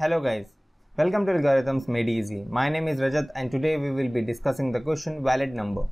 Hello guys, welcome to Algorithms Made Easy. My name is Rajat and today we will be discussing the question valid number.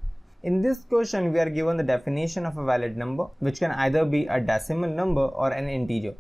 In this question we are given the definition of a valid number which can either be a decimal number or an integer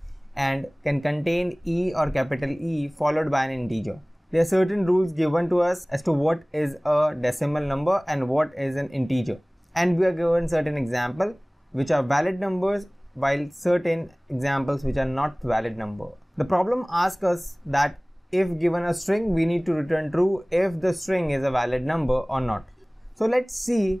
and can contain E or capital E followed by an integer. There are certain rules given to us as to what is a decimal number and what is an integer and we are given certain examples which are valid numbers while certain examples which are not valid number. The problem asks us that if given a string we need to return true if the string is a valid number or not. So let's see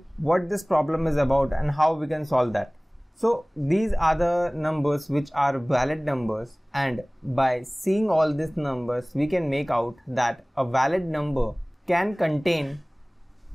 what this problem is about and how we can solve that. So these are the numbers which are valid numbers and by seeing all these numbers we can make out that a valid number can contain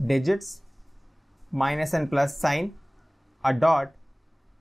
digits, minus and plus sign, a dot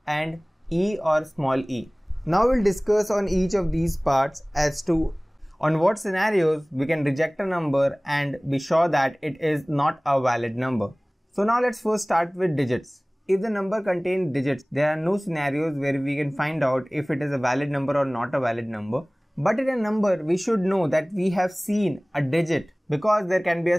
and e or small e. Now we'll discuss on each of these parts as to on what scenarios we can reject a number and be sure that it is not a valid number. So now let's first start with digits. If the number contains digits, there are no scenarios where we can find out if it is a valid number or not a valid number. But in a number, we should know that we have seen a digit because there can be a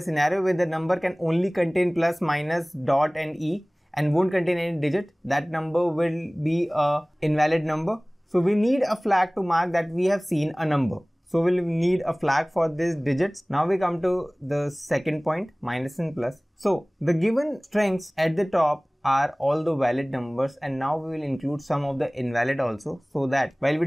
scenario where the number can only contain plus, minus, dot and e and won't contain any digit, that number will be a invalid number. So we need a flag to mark that we have seen a number. So we'll need a flag for these digits. Now we come to the second point, minus and plus. So the given strings at the top are all the valid numbers and now we will include some of the invalid also so that while we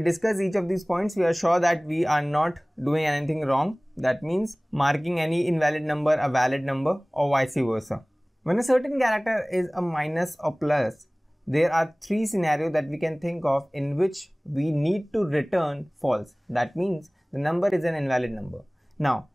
discuss each of these points we are sure that we are not doing anything wrong that means marking any invalid number a valid number or vice versa when a certain character is a minus or plus, there are three scenarios that we can think of in which we need to return false. That means the number is an invalid number. Now,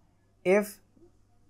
if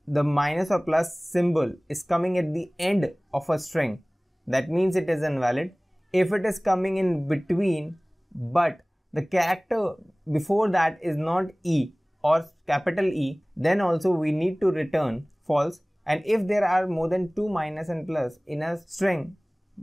the minus or plus symbol is coming at the end of a string, that means it is invalid. If it is coming in between, but the character before that is not E or capital E, then also we need to return false and if there are more than two minus and plus in a string,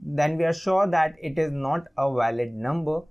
then we are sure that it is not a valid number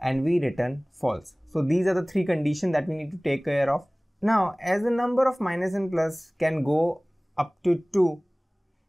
and we return false. So these are the three conditions that we need to take care of. Now, as the number of minus and plus can go up to 2,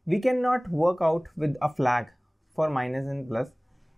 we cannot work out with a flag for minus and plus.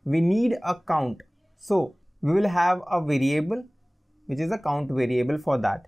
We need a count. So, we will have a variable which is a count variable for that.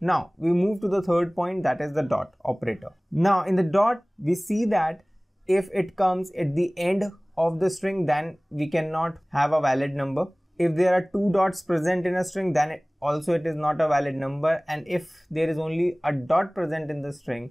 Now we move to the third point that is the dot operator. Now in the dot we see that if it comes at the end of the string then we cannot have a valid number. If there are two dots present in a string then it also it is not a valid number and if there is only a dot present in the string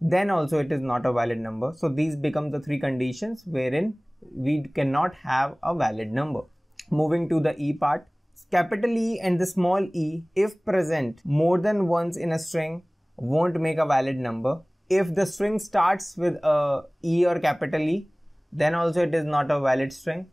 then also it is not a valid number. So these become the three conditions wherein we cannot have a valid number. Moving to the E part capital E and the small e if present more than once in a string won't make a valid number. If the string starts with a E or capital E then also it is not a valid string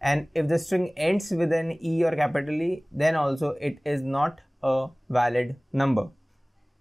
and if the string ends with an E or capital E then also it is not a valid number.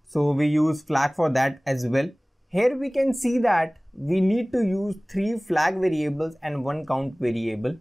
So we use flag for that as well. Here we can see that we need to use three flag variables and one count variable.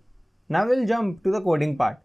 Now we'll jump to the coding part.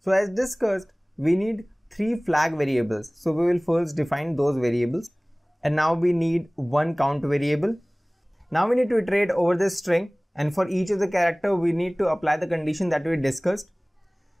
So as discussed, we need three flag variables. So we will first define those variables and now we need one count variable. Now we need to iterate over this string and for each of the character we need to apply the condition that we discussed.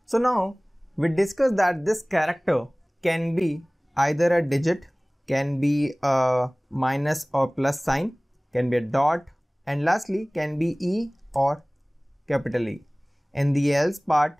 So now we discussed that this character can be either a digit, can be a minus or plus sign, can be a dot and lastly can be E or capital E. In the else part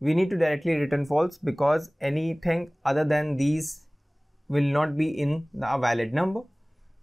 we need to directly return false because anything other than these will not be in a valid number.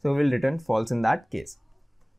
So we'll return false in that case.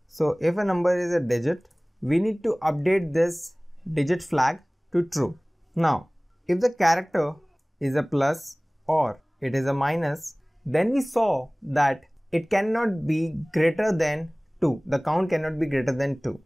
So if a number is a digit, we need to update this digit flag to true. Now, if the character is a plus or it is a minus, then we saw that it cannot be greater than 2. The count cannot be greater than 2.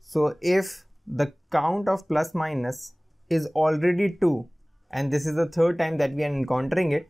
So if the count of plus minus is already 2 and this is the third time that we are encountering it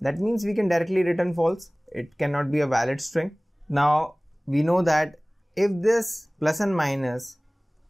that means we can directly return false. It cannot be a valid string. Now we know that if this plus and minus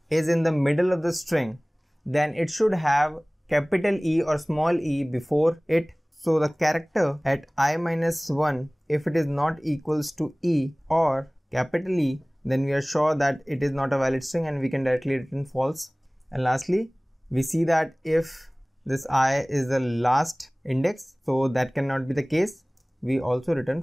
is in the middle of the string then it should have capital E or small e before it. So the character at i minus 1 if it is not equals to e or capital E then we are sure that it is not a valid string and we can directly return false. And lastly we see that if this i is the last index so that cannot be the case we also return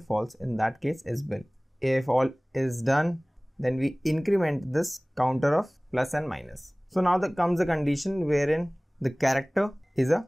false in that case as well. If all is done then we increment this counter of plus and minus. So now there comes a condition wherein the character is a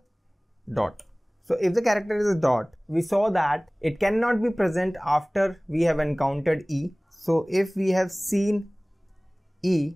dot. So if the character is a dot, we saw that it cannot be present after we have encountered E. So if we have seen E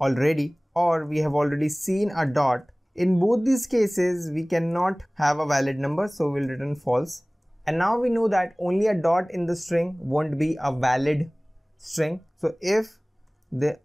already or we have already seen a dot, in both these cases we cannot have a valid number so we'll return false. And now we know that only a dot in the string won't be a valid string. So if the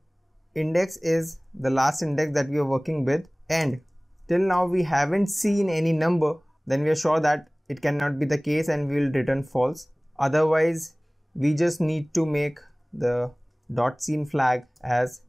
index is the last index that we are working with and till now we haven't seen any number then we are sure that it cannot be the case and we will return false otherwise we just need to make the dot seen flag as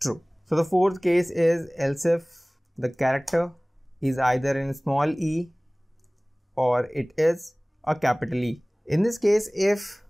true so the fourth case is else if the character is either in small e or it is a capital E. In this case if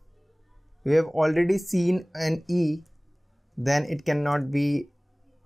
we have already seen an E then it cannot be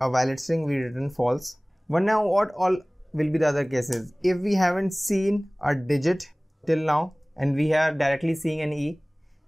a valid string. We return false. But now what all will be the other cases? If we haven't seen a digit till now and we are directly seeing an e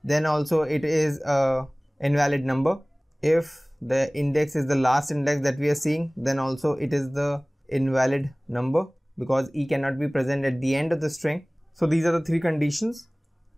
then also it is a invalid number. If the index is the last index that we are seeing then also it is the invalid number because e cannot be present at the end of the string so these are the three conditions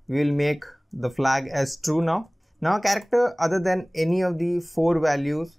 we will make the flag as true now now character other than any of the four values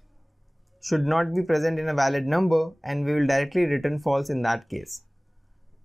should not be present in a valid number and we will directly return false in that case.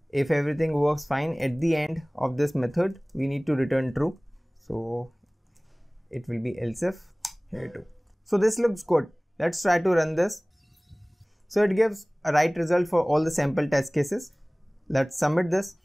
If everything works fine at the end of this method, we need to return true. So it will be else if here too. So this looks good. Let's try to run this. So it gives a right result for all the sample test cases. Let's submit this.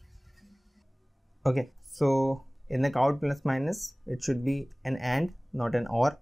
Okay, so in the count plus minus, it should be an and, not an or.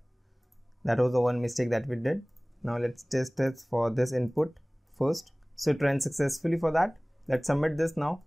That was the one mistake that we did. Now let's test this for this input first. So it ran successfully for that. Let's submit this now.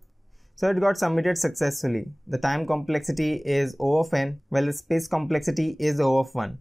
So it got submitted successfully. The time complexity is O of n while the space complexity is O of 1.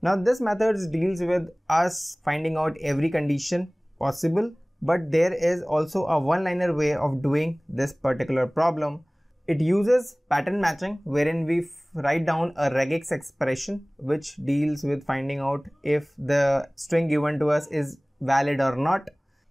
Now this method deals with us finding out every condition possible but there is also a one-liner way of doing this particular problem. It uses pattern matching wherein we write down a regex expression which deals with finding out if the string given to us is valid or not.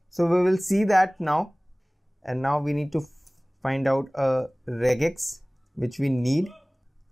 So we will see that now. And now we need to find out a regex which we need.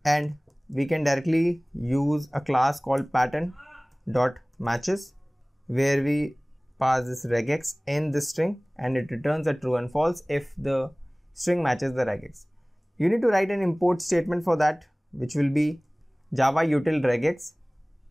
And we can directly use a class called pattern dot matches where we pass this regex in the string and it returns a true and false if the string matches the regex. You need to write an import statement for that which will be java util regex.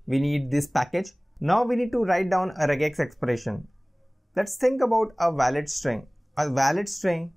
We need this package. Now we need to write down a regex expression. Let's think about a valid string. A valid string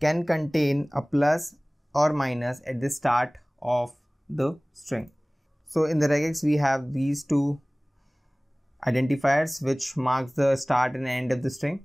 can contain a plus or minus at the start of the string. So in the regex we have these two identifiers which marks the start and end of the string.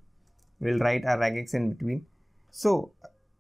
We'll write our regex in between. So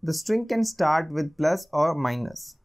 the string can start with plus or minus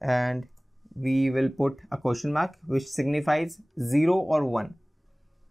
and we will put a question mark which signifies 0 or 1.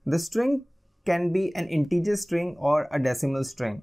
The string can be an integer string or a decimal string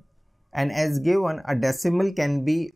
and as given a decimal can be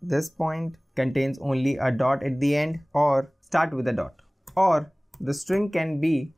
this point contains only a dot at the end or start with a dot or the string can be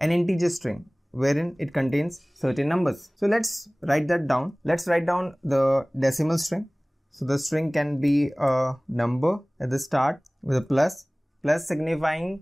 an integer string wherein it contains certain numbers. So let's write that down. Let's write down the decimal string. So the string can be a number at the start with a plus, plus signifying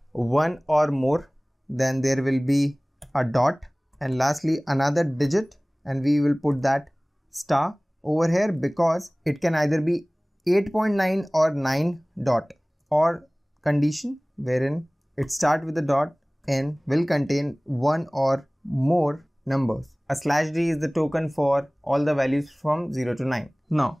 one or more. Then there will be a dot and lastly another digit and we will put that star over here because it can either be 8.9 or 9 dot or condition wherein it start with a dot n will contain one or more numbers. A slash d is the token for all the values from 0 to 9. Now,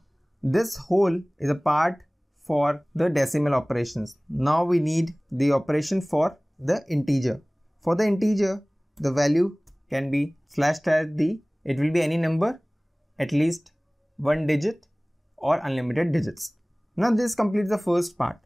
this whole is a part for the decimal operations. Now we need the operation for the integer. For the integer, the value can be slash slash d. It will be any number, at least one digit or unlimited digits. Now this completes the first part,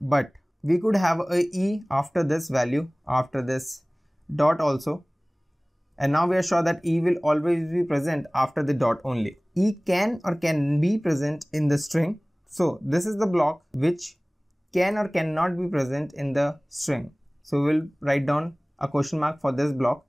but we could have a e after this value, after this dot also. And now we are sure that e will always be present after the dot only. e can or can be present in the string. So this is the block which can or cannot be present in the string. So we'll write down a question mark for this block.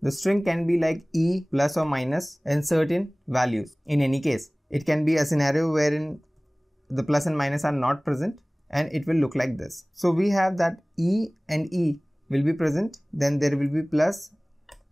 The string can be like e plus or minus in certain values. In any case, it can be a scenario wherein the plus and minus are not present and it will look like this. So we have that e and e will be present then there will be plus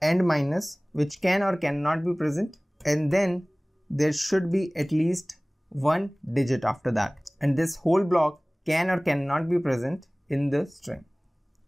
and minus which can or cannot be present and then there should be at least one digit after that and this whole block can or cannot be present in the string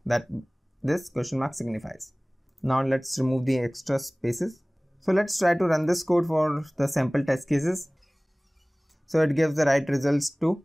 that this question mark signifies. Now let's remove the extra spaces. So let's try to run this code for the sample test cases. So it gives the right results too.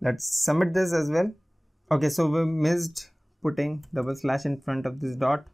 Let's submit this as well. Okay, so we missed putting double slash in front of this dot.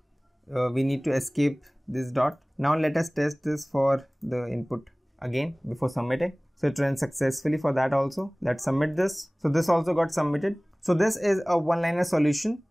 Uh, we need to escape this dot. Now let us test this for the input again before submitting. So it ran successfully for that also. Let's submit this. So this also got submitted. So this is a one-liner solution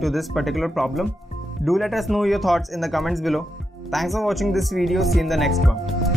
to this particular problem. Do let us know your thoughts in the comments below. Thanks for watching this video. See you in the next one.